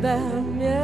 them, yeah.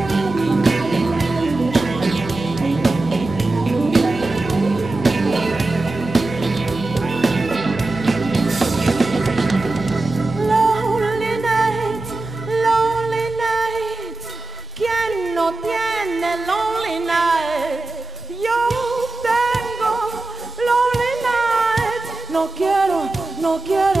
no quiero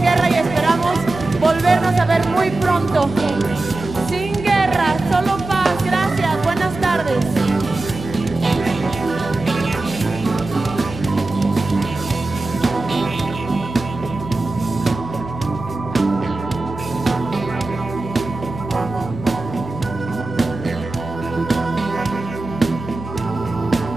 los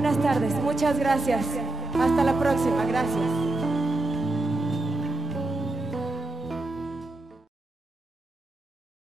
Buenas tardes, muchas gracias. Hasta la próxima, gracias.